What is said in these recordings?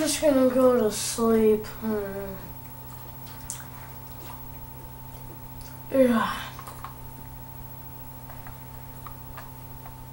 just gonna go to sleep. Hmm. Yeah.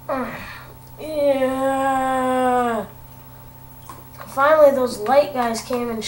Uh, Yeah. Finally, those light guys came and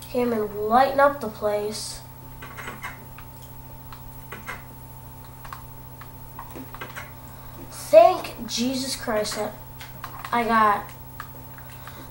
came and lighten up the place. Thank Jesus Christ that I got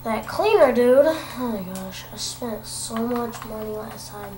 that cleaner dude, oh my gosh, I spent so much money last time.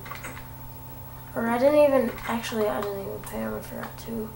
Or I didn't even, actually I didn't even pay him, I forgot to.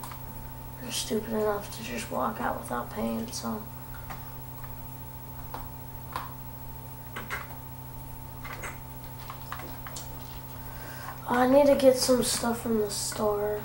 They're stupid enough to just walk out without paying, so. I need to get some stuff from the store.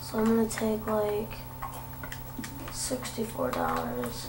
So I'm gonna take like $64.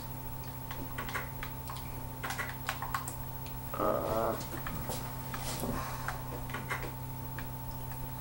Uh,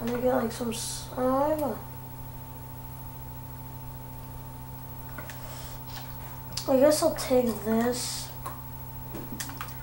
I'm gonna get like some. s- Oh, I have a- I guess I'll take this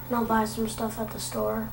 and I'll buy some stuff at the store.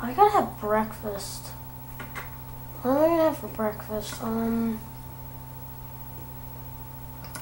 I gotta have breakfast. What am I gonna have for breakfast? Um,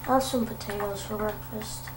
I'll have some potatoes for breakfast.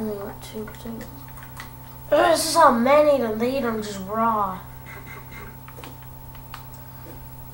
Only want two potatoes. Ugh, This is how many to eat them just raw.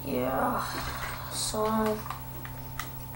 Yeah. So I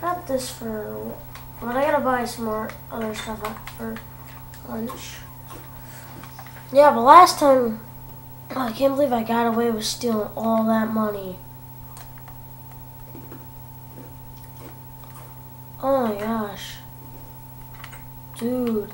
got this for, but I gotta buy some more other stuff for lunch. Yeah, but last time I can't believe I got away with stealing all that money. Oh my gosh. Dude.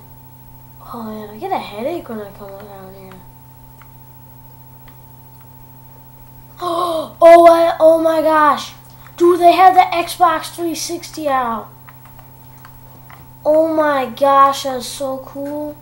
Oh man, I get a headache when I come down here. Oh, oh, I, oh my gosh. Dude, they have the Xbox 360 out. Oh my gosh, that's so cool.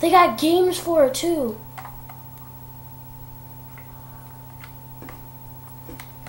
They got games for it too.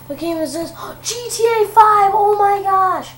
What game is this? GTA 5! Oh my gosh!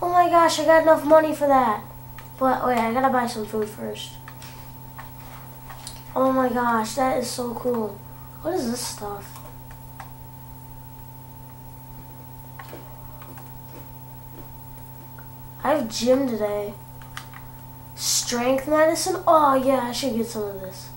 Oh my gosh, I got enough money for that. But wait, I gotta buy some food first. Oh my gosh, that is so cool. What is this stuff? I have gym today. Strength medicine? Oh yeah, I should get some of this.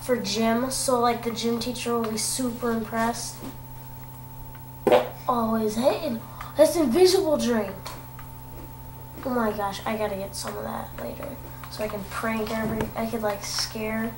For gym, so like the gym teacher will be super impressed. Always hating. That's invisible drink. Oh my gosh, I gotta get some of that later. So I can prank every I could like scare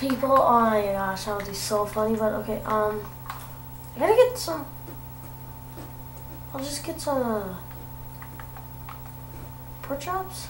people. Oh my gosh, that would be so funny, but okay, um I gotta get some I'll just get some uh, pork chops.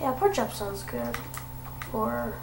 Yeah, pork chop sounds good. For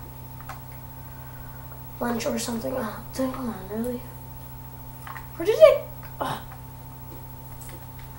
lunch or something. Oh, dang, come on, really? Where did it? Ugh.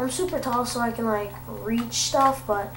I'm super tall, so I can like reach stuff, but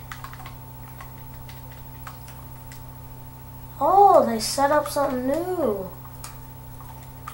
they set up something new.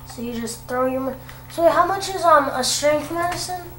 So you just throw your. So how much is um a strength medicine?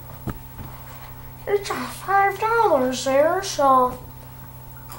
It's five dollars there, so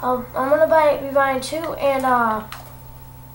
um, I'm gonna buy be buying two and uh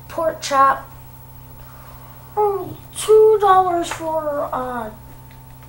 pork chop. Oh, two dollars for uh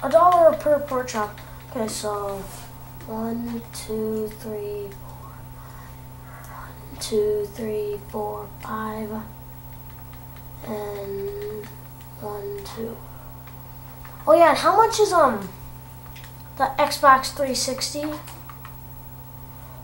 a dollar per pork chop. Okay, so one, two, three, four. Two, three, four, five, and one, two. Oh yeah, and how much is um the Xbox 360?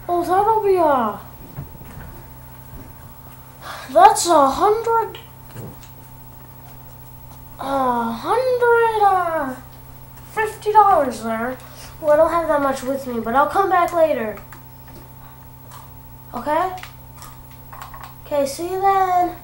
Oh, that'll be a. That's a hundred. A hundred uh, fifty dollars there. Well, I don't have that much with me, but I'll come back later. Okay? Okay, see you then.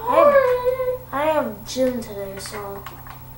I have, gym today, so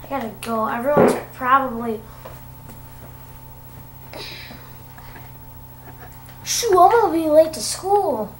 I gotta go. Everyone's probably. Shoot, I'm gonna be late to school.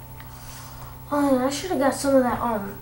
Oh, I should have got some of that um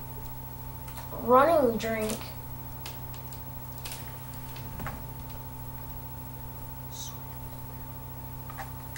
running drink.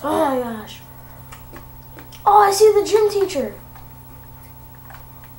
Oh my gosh. Oh, I see the gym teacher.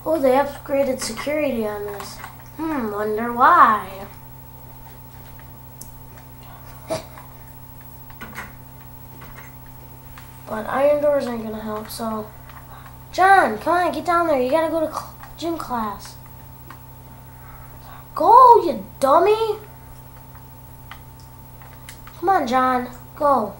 Oh, they upgraded security on this. Hmm, wonder why. but iron doors ain't gonna help, so. John, come on, get down there. You gotta go to cl- gym class. Go, you dummy. Come on, John. Go.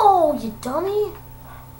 Go, you dummy.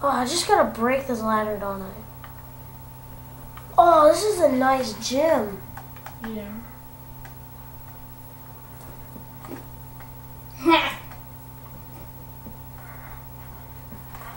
Oh, I just gotta break this ladder, don't I? Oh, this is a nice gym. Yeah.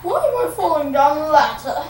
Why am I falling down the ladder?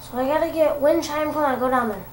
So I gotta get wind chime. Come on, go down there.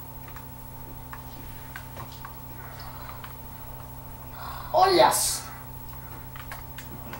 Oh yes.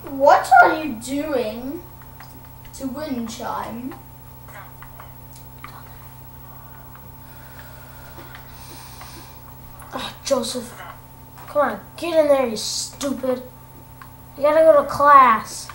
What are you doing to wind chime? Oh, Joseph. Come on, get in there, you stupid. You gotta go to class.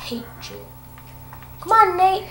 Hate you. Come on, Nate.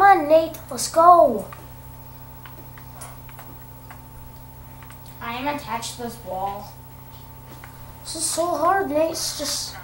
Come on, Nate. Let's go. I am attached to this wall. This is so hard, Nate. It's just.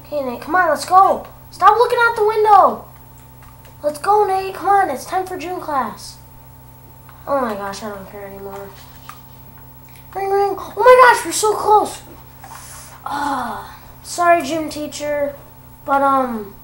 Okay, Nate. Come on, let's go. Stop looking out the window. Let's go, Nate. Come on. It's time for gym class. Oh my gosh, I don't care anymore. Ring, ring. Oh my gosh, we're so close. Ah, sorry, gym teacher, but um,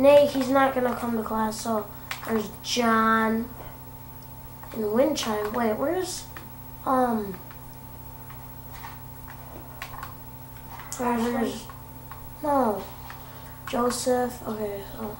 Nate, he's not gonna come to class. So there's John and wind chime. Wait, where's um? There's no Joseph? Okay, so.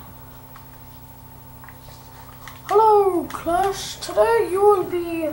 Hello, class. Today you will be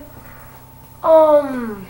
um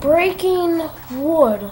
breaking wood.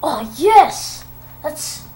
Oh yes, that's.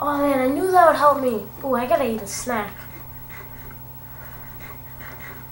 Oh man, I knew that would help me. Oh, I gotta eat a snack.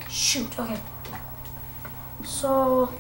Shoot. Okay. So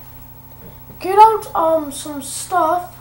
get out um some stuff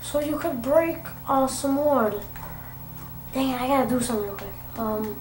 so you could break uh some wood. Dang it, I gotta do something real quick. Um,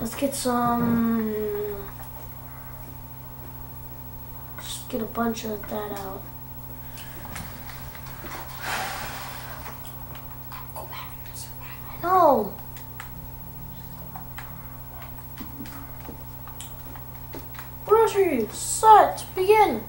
let's get some. Just get a bunch of that out. Go back and survive. No. Ready, set, begin.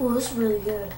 Oh, this is really good.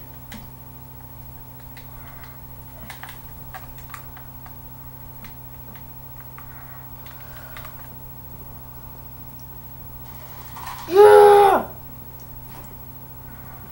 Yeah!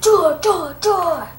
Do it, do it, do it!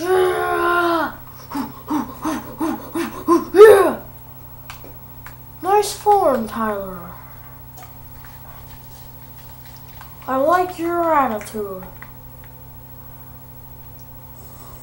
Yeah! Yeah! Nice form, Tyler. I like your attitude.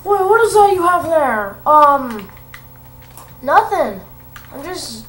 Wait, what is that you have there? Um, nothing. I'm just.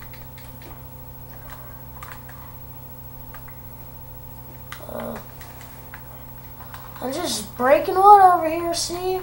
Uh, I'm just breaking wood over here, see?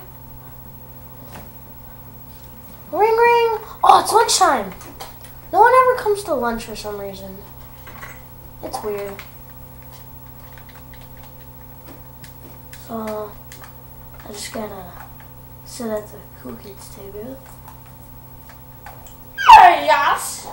Ring ring! Oh, it's lunchtime! No one ever comes to lunch for some reason. It's weird. So, I just gotta sit at the cool kids table. Hey, yes.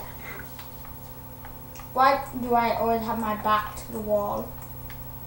Why do I always have my back to the wall?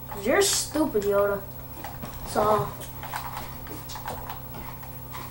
Cause you're stupid, Yoda. So.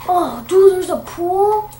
Oh, dude, there's a pool.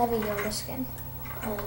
Heavy Yoda skin. Uh,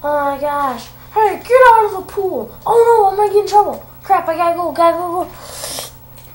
Oh my gosh. Hey, get out of the pool. Oh no, I'm gonna get in trouble. Crap, I gotta go, gotta go, go.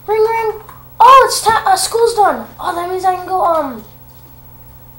Ring, ring. Oh, it's time. Uh, school's done. Oh, that means I can go, um,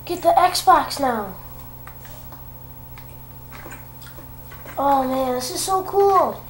get the Xbox now. Oh man, this is so cool.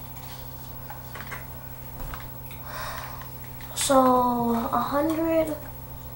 So a hundred,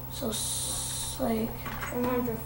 so like 100.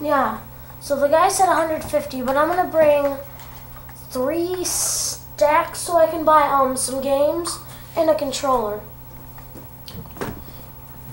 yeah. So the guy said 150, but I'm gonna bring three stacks so I can buy um some games and a controller.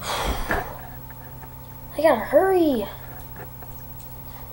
I gotta hurry.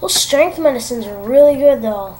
Those strength medicines are really good though.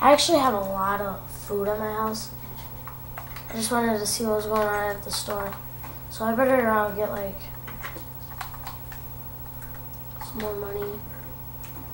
I actually have a lot of food at my house. I just wanted to see what was going on at the store. So I better uh, get like some more money.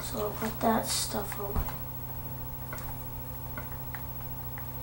So I'll put that stuff away.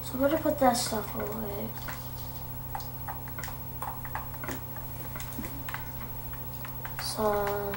So I'm gonna put that stuff away. So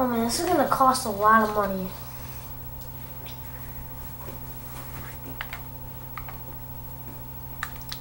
Oh man, this is gonna cost a lot of money.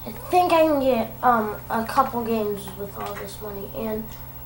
I think I can get um a couple games with all this money and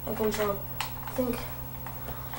a control. I think.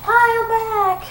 Hi, I'm back.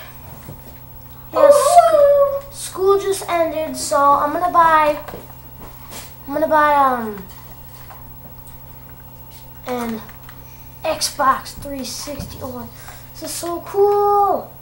Yes, sc- school just ended, so I'm gonna buy. I'm gonna buy um an Xbox 360. Oh, this is so cool.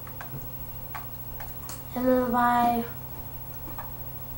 I'm gonna buy.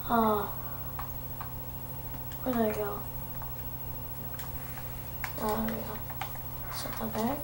Uh, where did I go? Oh, there we go. Set that back.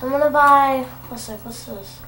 I'm gonna buy. What's that? What's this?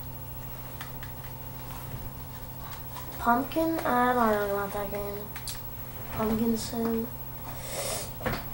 Pumpkin? I don't really want that game. Pumpkin Sim.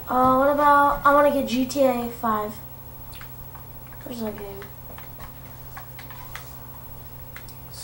Uh, what about? I want to get GTA 5. Where's that game?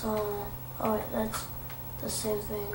So, oh that's the same thing.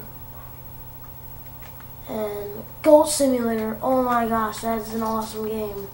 And Goat Simulator. Oh my gosh, that's an awesome game.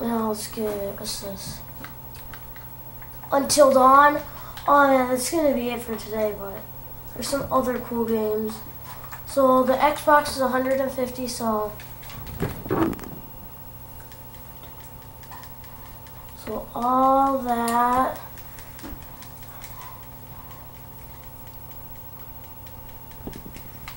Now let's get what's this? Until Dawn. Oh man, that's gonna be it for today. But there's some other cool games. So the Xbox is 150. So. So all that.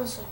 Listen.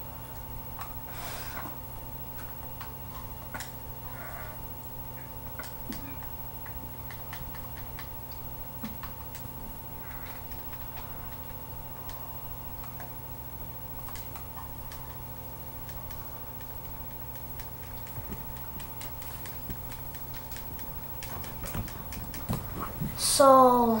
So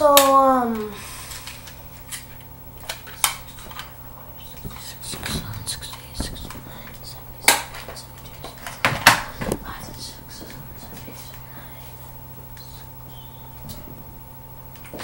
So um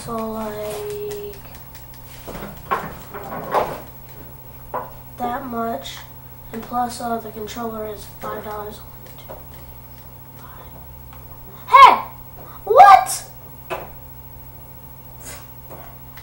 So like that much, and plus uh, the controller is five dollars. Hey, what?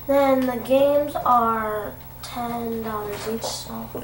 Then the games are ten dollars each. So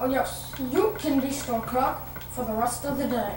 Oh yes, you can be store cook for the rest of the day.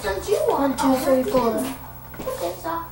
Since you one, want two, three, four. Okay, so.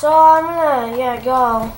So I'm gonna yeah go.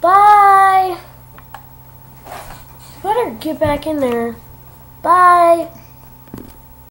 Bye. Better get back in there. Bye.